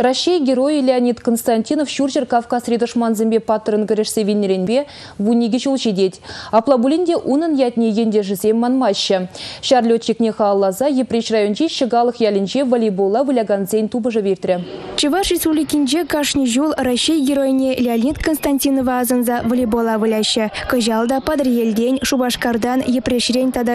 Россия герой Леонид Константинов Шурчер Кавказ редашман зембе паттырын гірешсе винеренбе вуниге чулчидеть. Аплабулинде унын ятне енде жесе манмаще. Шарлетчикне хааллаза епреш райончи щегалых ялинче волейбола выляганцейн тубыжа виртре. Чеваш Республикинче кашни жул Россия геройне Леонид Константинова азанза волейбола выляще. Кыжалда падр елдень Шубашкардан епрешрень тада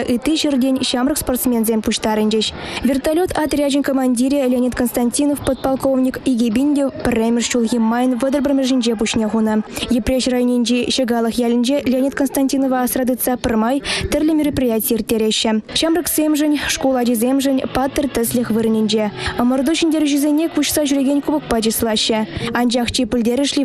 ыты жердень шамрық спортсмензен пуштарынчеш. Вертолет отряжен командире Леонид Константинов подполковник Ежик игебинде премьер шулхи майн вадыр бремежинже пушнягуна. Епреш районинже шегалах ялинже Леонид Константинова асрадыца пырмай тірлі мероприятиер тереше. Шамрык семжін, школа деземжін, паттыр тәслих вырнинже. Амырды шиндер жүзене кушса жүреген кубок пачислаще. Анжақ чипілдері шли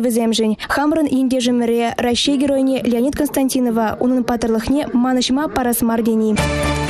віземжін. Хамрын индежі міре, Рашей геройне Леонид Константинова, унын паттырлықне манышма парасмардени. Музыка